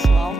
pessoal.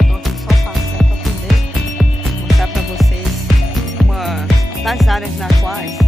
Estou aqui só passando para poder mostrar para vocês uma das áreas nas quais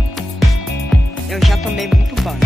eu já tomei muito banho.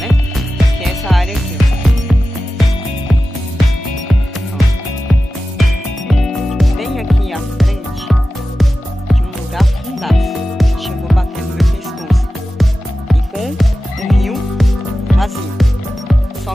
Né? Que é essa área aqui.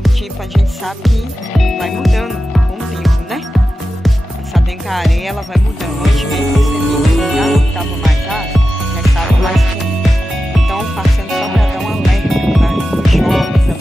Que tipo, a gente sabe que vai mudando com o tempo, né? Essa dencaré, ela vai mudando. Hoje mesmo você já não estava mais água, já estava mais fundo. Então, passando só para dar um alerta para os jovens, para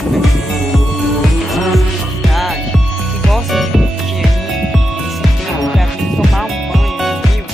cidade, que gostam de curtir aí esse tempo para vir tomar um banho no rio.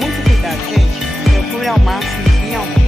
Muito cuidado, gente. Procure ao máximo vir ao rio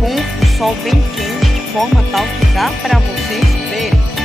com o sol bem quente, de forma tal que dá para vocês verem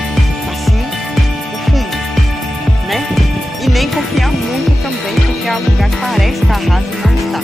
Nem confiar muito também, porque é um lugar que parece estar raso e não está.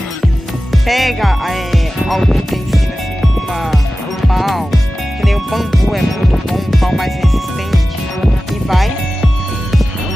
Pega é, algum utensílio assim, uma, um pau, que nem o bambu é muito bom, um pau mais resistente, e vai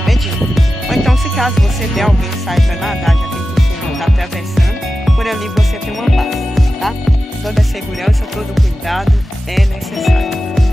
medindo. Ou então, se caso você der alguém que para nadar, já tem que estar atravessando, por ali você tem uma paz, tá? Toda a segurança, todo cuidado é necessário.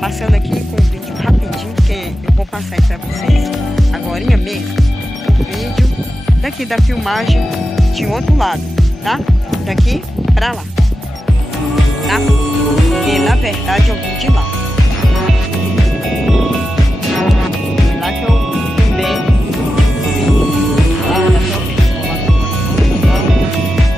Passando aqui com um vídeo rapidinho, que eu vou passar para vocês agora mesmo, daqui da filmagem de outro lado, tá? Daqui para lá, tá? Que na verdade eu vim de. Lá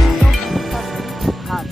fazer muito raso.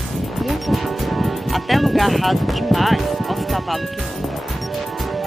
Até lugar raso demais aos cavalos que vão.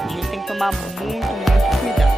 A gente tem que tomar muito, muito cuidado.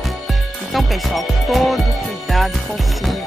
Então, pessoal, todo cuidado possível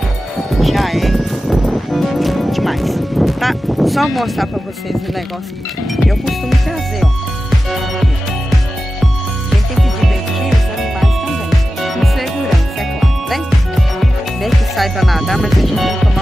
já é demais, tá? Só mostrar pra vocês o negócio que eu costumo trazer, ó. A gente tem que divertir os animais também, com segurança, é claro, né? Nem que saiba nadar, mas a gente tem que tomar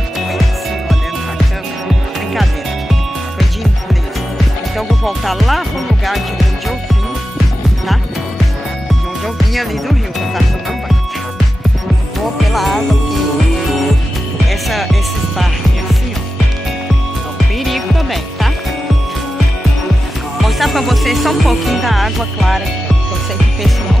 água clara, que eu sei que o pessoal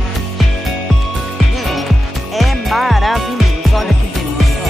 hum, é maravilhoso. Olha que delícia.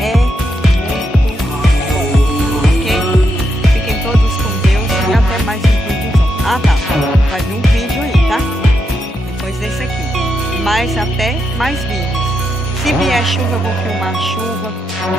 É muito bom, ok? Fiquem todos com Deus e até mais um vídeo. Ah, tá. Vai vir um vídeo aí, tá? Depois desse aqui. Mas até mais vídeos. Se vier chuva, eu vou filmar chuva.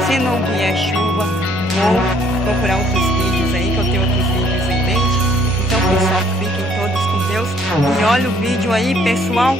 Se não vier chuva, vou procurar outros vídeos aí, que eu tenho outros vídeos em mente. Então, pessoal, fiquem todos com Deus. E olha o vídeo aí, pessoal.